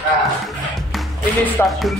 Nah, ini stasiun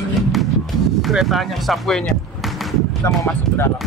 keretanya, subway-nya. Kita mau masuk ke dalam.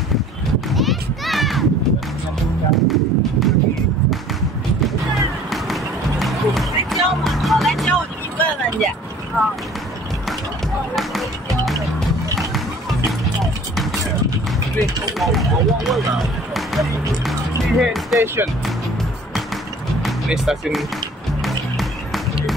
Ini stasiun.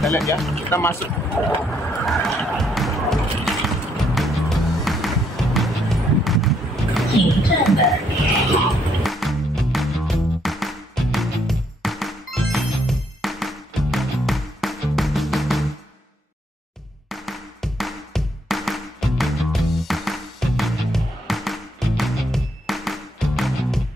Kita lihat ya, kita masuk.